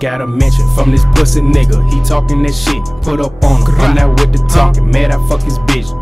Got a mention from this pussy nigga. He talking that shit, put up on him. I'm not with the talking,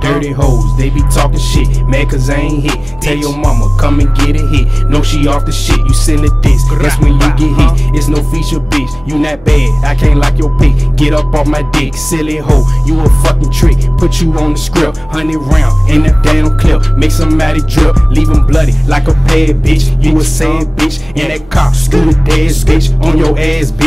Dirty hoes, they be talking shit. Mad cause I ain't hit. Tell your mama, come and get a hit. No, she off the shit, you send a disc. That's when you get hit. It's no feature, bitch. You not bad, I can't like your pick. Get up off my dick, silly hoe. You a fucking trick. Put you on the script, hundred round in that damn clip. Make somebody drip, leave him bloody like a pad, bitch. You a sad bitch. In that cop, screw the dead bitch. On your ass, bitch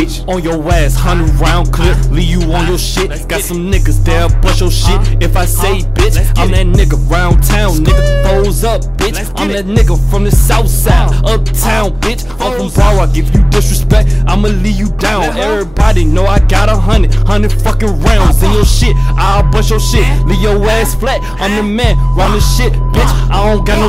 bitch. On your ass, hundred round clip, leave you on your shit. Got some niggas there, bust your shit. If I say bitch, I'm that nigga round town, nigga. Foes up, bitch. I'm that nigga from the south side, uptown, bitch. I'm from Brow, I give you disrespect, I'ma leave you down. Everybody know I got a hundred, hundred fucking rounds in your shit. I'll bust your shit, leave your ass flat. I'm the man, round the shit, bitch. I don't got no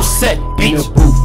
set, bitch.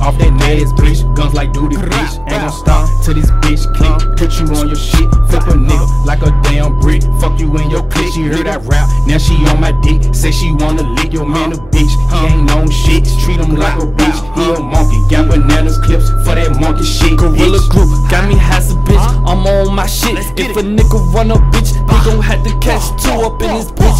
In the booth, off that nads, bitch. Guns like duty, bitch. Ain't gon' stop till this bitch click. Put you on your shit, flip a nigga like a damn brick. Fuck you in your clique, she heard that rap. Now she on my dick, say she wanna lick your man a bitch. He ain't on shit, treat him like a bitch. He a monkey, got bananas clips for that monkey shit. Gorilla group got me has a bitch. I'm on my shit. If a nigga run a bitch, he gon' have to catch two up in his bitch.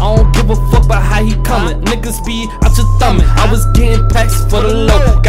I don't give a fuck about how he coming. Niggas be out your thumbin'. I was getting packs for the low.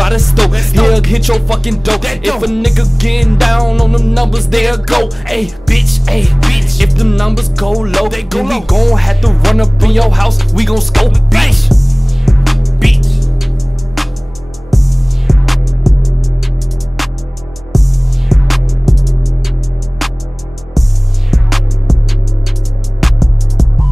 Got some niggas by the stove. He'll hit your fucking dope. If a nigga getting down on them numbers, they'll go. Hey, bitch, hey, bitch. If the numbers go low, then we gon' have to run up in your house. We gon' scope, bitch.